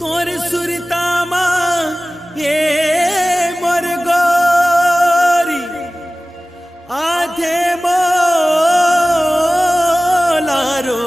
तोर सुरतामा ये मोर गोरी, आधे मोलारो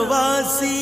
वासी।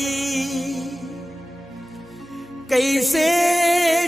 कैसे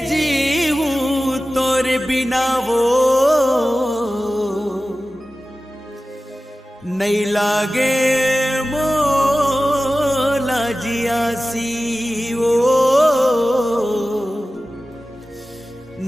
जीवू तोर बिना वो? नहीं लागे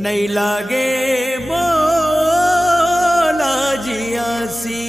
नहीं लागे मोला जियासी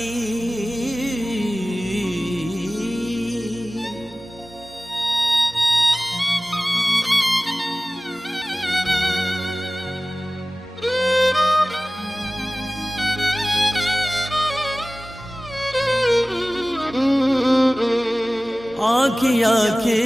आखी आखे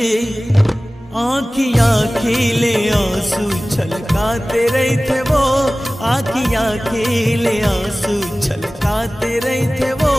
आखी खेले आँसू छलकाते रहे थे वो आखियाँ खेले आँसू छलकाते रहे थे वो।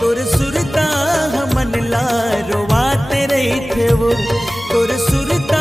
तुर सुरता हमन ला रोवाते रहे थे वो। तुर सुरता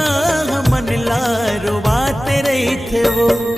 हमन ला रोवाते रहे थे वो।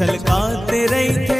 छलकाते रहे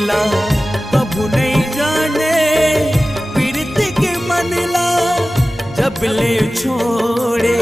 संगला कबू नहीं जाने पीड़ित के मनला जब ले छोड़े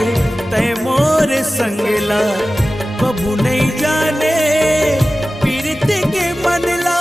तय मोर संगला कबू नहीं जाने पीड़ित के मनला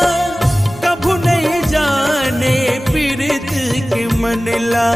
कबू नहीं जाने पीड़ित के मनला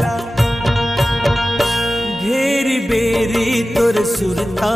घेर बेरी तुर सुरता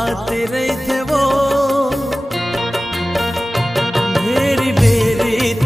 आते रहे वो।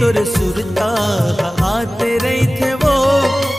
तुर सुरता आते रही थे वो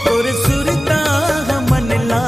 तुर सुरता मन ला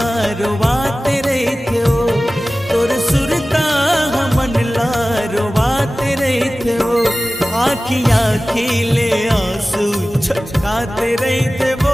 रही थे वो तुर सुरता मन ला रही थे वो आखी आखी ले आँसू छटकाते रही थे वो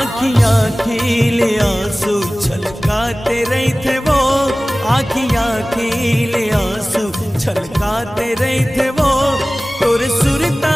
गा खील आँसू छलकाते रहे थे वो आखिया खील आँसू छलकाते रहे थे वो। तुर सुरता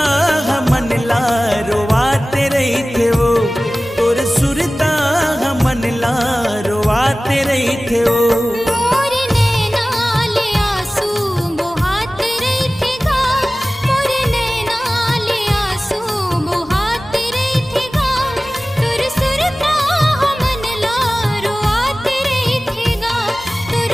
हमन लारो आते रहे थे वो। तुर सुरता हमन लारो आते रहे थे वो।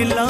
सुरता